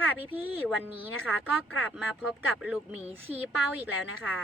ค่ะพี่ๆ วันนี้นะคะก็กลับมาพบกับลูกหมีชี้เป้าอีกแล้วนะคะ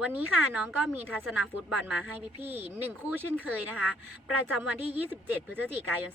วันนี้ค่ะน้องก็มีทัศนาฟุตบอลมาให้พี่ๆหนึ่งคู่เช่นเคยนะคะ ประจำวันที่ 27 พฤศจิกายน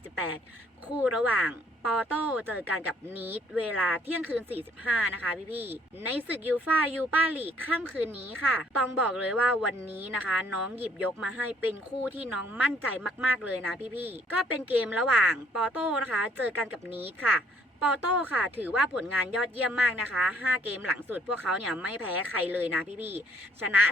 2568 คู่ระหว่างปอโต้เจอกันกับนีดเวลาเที่ยงคืน 45 นะคะพี่ๆ ในศึกยูฟายูปาลีกค่ำคืนนี้ค่ะ ต้องบอกเลยว่าวันนี้นะคะ น้องหยิบยกมาให้เป็นคู่ที่น้องมั่นใจมากๆเลยนะพี่ๆ ก็เป็นเกมระหว่างปอโต้นะคะ เจอกันกับนีดค่ะ ปอโต้ค่ะ ถือว่าผลงานยอดเยี่ยมมากนะคะ 5 เกมหลังสุดพวกเขาเนี่ยไม่แพ้ใครเลยนะพี่ๆชนะ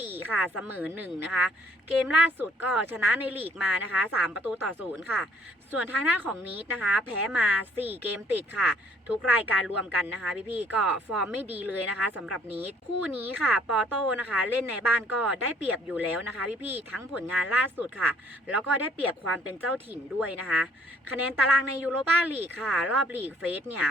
4 ค่ะเสมอ 1 นะคะ เกมล่าสุดก็ชนะในลีกมานะคะ 3 ประตูต่อศูนย์ค่ะ ส่วนทางหน้าของนีดนะคะ แพ้มา 4 เกมติดค่ะ ทุกรายการรวมกันนะคะ พี่ๆก็ฟอร์มไม่ดีเลยนะคะสำหรับนีดคู่นี้ค่ะ ปอโต้นะคะ เล่นในบ้านก็ได้เปรียบอยู่แล้วนะคะ พี่ๆทั้งผลงานล่าสุดค่ะ แล้วก็ได้เปรียบความเป็นเจ้าถิ่นด้วยนะคะ คะแนนตารางในยูโรปาลีกค่ะ รอบลีกเฟสเนี่ย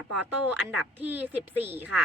ปอโต้อันดับที่ 14 ค่ะ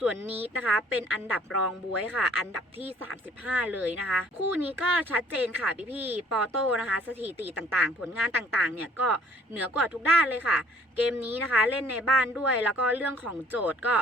ส่วนนีดนะคะเป็นอันดับรองบวยค่ะ อันดับที่ 35 เลยนะคะ คู่นี้ก็ชัดเจนค่ะพี่ๆปอโต้นะคะ สถิติต่างๆ ผลงานต่างๆ เนี่ยก็เหนือกว่าทุกด้านเลยค่ะ เกมนี้นะคะเล่นในบ้านด้วยแล้วก็เรื่องของโจทย์ก็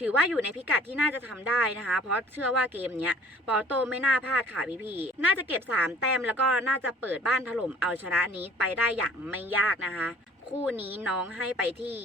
ถือว่าอยู่ในพิกัดที่น่าจะทำได้นะคะ เพราะเชื่อว่าเกมเนี้ยปอโตไม่น่าพลาดค่ะพี่พี่น่าจะเก็บ 3 แต้มแล้วก็น่าจะเปิดบ้านถล่มเอาชนะนี้ไปได้อย่างไม่ยากนะคะ คู่นี้น้องให้ไปที่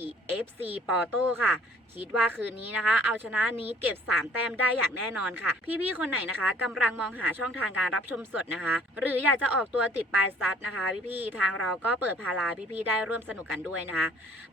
FC ปอโต้ค่ะ คิดว่าคืนนี้นะคะ เอาชนะนี้เก็บ 3 แต้มได้อย่างแน่นอนค่ะ พี่ๆคนไหนนะคะกำลังมองหาช่องทางการรับชมสดนะคะ หรืออยากจะออกตัวติดปลายซัดนะคะ พี่ๆทางเราก็เปิดพาราพี่ๆได้ร่วมสนุกกันด้วยนะคะ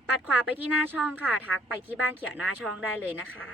ปัดขวาไปที่หน้าช่องค่ะ ทักไปที่บ้านเขียวหน้าช่องได้เลยนะคะ